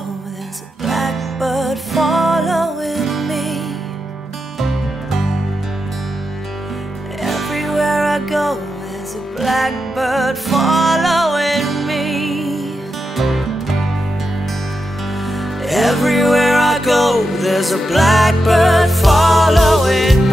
go, there's a blackbird following me. Everywhere I go, there's a blackbird following me. Everywhere I go, there's a blackbird following me.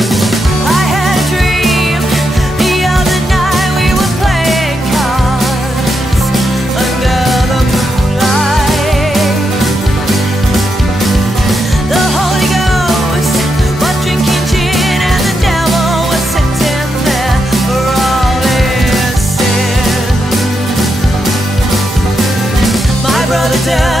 down.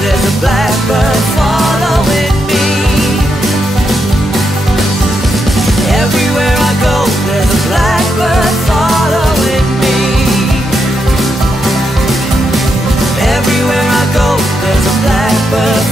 there's a blackbird following me. Everywhere I go, there's a blackbird following me. Everywhere I go, there's a blackbird